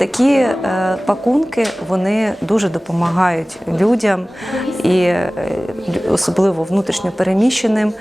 Такі е, пакунки вони дуже допомагають людям і е, особливо внутрішньо переміщеним.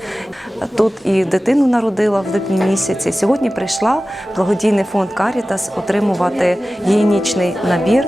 Тут і дитину народила в липні місяці. Сьогодні прийшла благодійний фонд Карітас отримувати гігієнічний набір.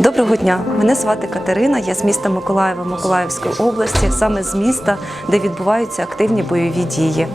Доброго дня! Мене звати Катерина. Я з міста Миколаєва Миколаївської області, саме з міста, де відбуваються активні бойові дії.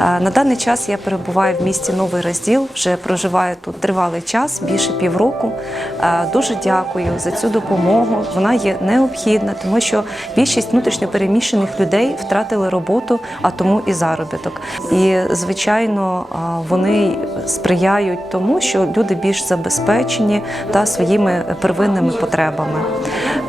Е, На даний час я перебуваю в місті Новий Розділ, вже проживаю тут тривалий час, більше півроку. Е, Дуже дякую за цю допомогу. Вона є необхідна, тому що більшість внутрішньопереміщених людей втратили роботу, а тому і заробіток. І звичайно, е, вони сприяють тому, що люди більш забезпечені та своїми первинними потребами.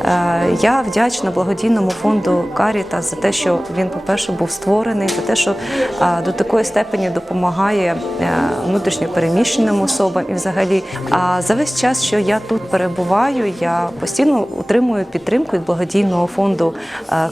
Е, Я вдячна благодійному фонду Карітас за те, що він, по-перше, був створений, за те, що е, до такої степені допомагає е, внутрішньо переміщеним особам. І взагалі, а за весь час, що я тут перебуваю, я постійно отримую підтримку від благодійного фонду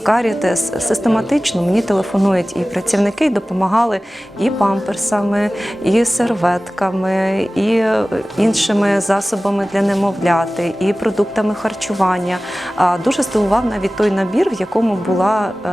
Карітас. Систематично мені телефонують і працівники, і допомагали і памперсами, і серветками, і іншими засобами для немовляти, і продуктами харчування. Дуже здивував навіть той набір, в якому була е,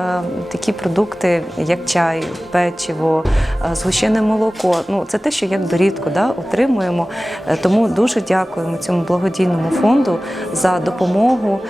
такі продукти, як чай, печиво, е, згущене молоко. Ну це те, що як рідко да, отримуємо. Е, Тому дуже дякуємо цьому благодійному фонду за допомогу.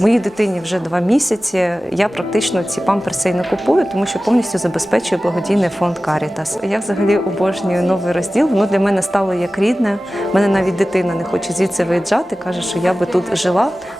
Моїй дитині вже два місяці. Я практично ці памперси і не купую, тому що повністю забезпечує благодійний фонд Карітас. Я взагалі обожнюю новий розділ. Воно для мене стало як рідне. У мене навіть дитина не хоче звідси виїжджати. каже, що я би тут жила.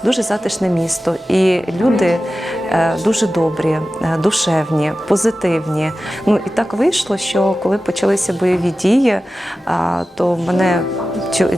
Дуже затишне місто, і люди е, дуже добрі, е, душевні, позитивні. Ну і так вийшло, що коли почалися бойові дії, то мене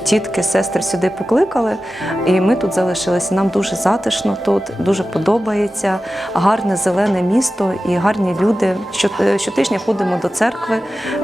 тітки, сестри сюди покликали, і ми тут залишилися. Нам дуже затишно тут, дуже подобається. Гарне зелене місто і гарні люди. Е, Щотижня ходимо до церкви.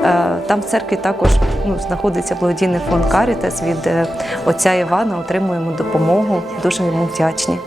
Е, Там в церкві також ну, знаходиться благодійний фонд Карітас від е, отця Івана. Отримуємо допомогу. Дуже йому вдячні.